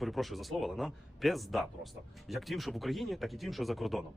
перепрошую за слово, але нам пізда просто. Як тим, що в Україні, так і тим, що за кордоном.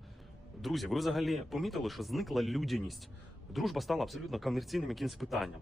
Друзі, ви взагалі помітили, що зникла людяність. Дружба стала абсолютно комерційним якимось питанням.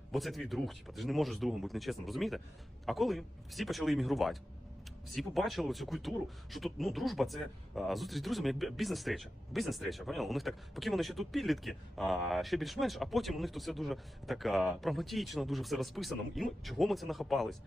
Бо це твій друг, типу, ти ж не можеш з другом бути нечесним, розумієте? А коли всі почали іммігрувати, всі побачили цю культуру, що тут ну дружба це а, зустріч з друзями як бізнес-стреча. Бізнес-стреча, поняли? У них так, поки вони ще тут підлітки, а, ще більш-менш, а потім у них тут все дуже так а, прагматично, дуже все розписано. І ми чого ми це нахапались?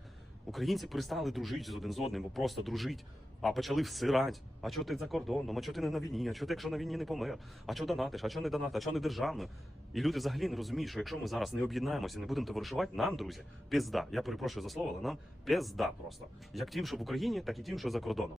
Українці перестали дружити з один з одним, бо просто дружить, а почали всирати. А чого ти за кордоном? А чого ти не на війні? А чого ти, якщо на війні не помер? А чого донатиш? А чого не донатиш? А чого не державною? І люди взагалі не розуміють, що якщо ми зараз не об'єднаємося, не будемо товаришувати, нам, друзі, пізда. Я перепрошую за слово, але нам пізда просто. Як тим, що в Україні, так і тим, що за кордоном.